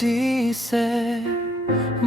ดีเซ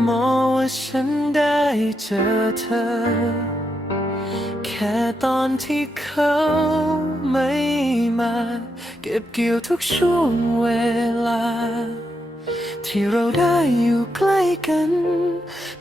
มองว่าฉันได้เจอเธอ แค่ตอนที่เขาไม่มา เก็บเกี่ยวทุกช่วงเวลา ที่เราได้อยู่ใกล้กัน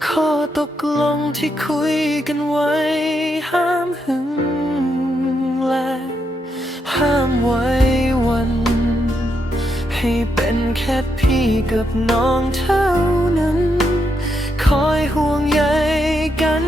ข้อตกลงที่คุยกันไว้ ห้ามหึงและห้ามไว้ ให้เป็นแค่พี่กับน้องเท่านั้น คอยห่วงใยกัน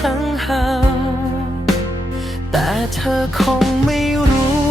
ห่างๆ แต่เธอคงไม่รู้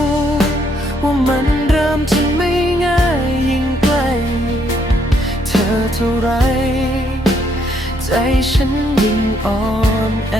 ว่ามันเริ่มจะไม่ง่ายยิ่งใกล้เธอเท่าไร ใจฉันยิ่งอ่อนแอ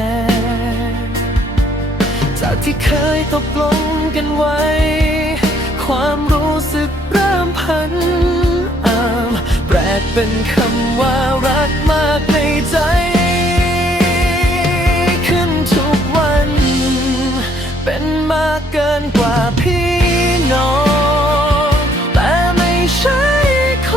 จากที่เคยตกลงกันไว้ ความรู้สึกเริ่มพันอามแปลเป็นคำว่ารักมาก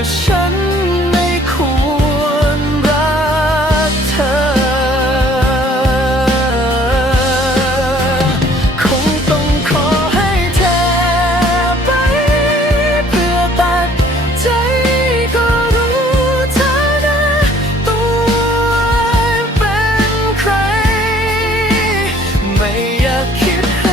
ดูฉั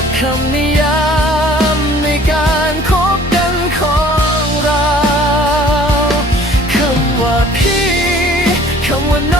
กับคำนิยามในการคบกันของเรา คำว่าพี่ คำว่าน้อง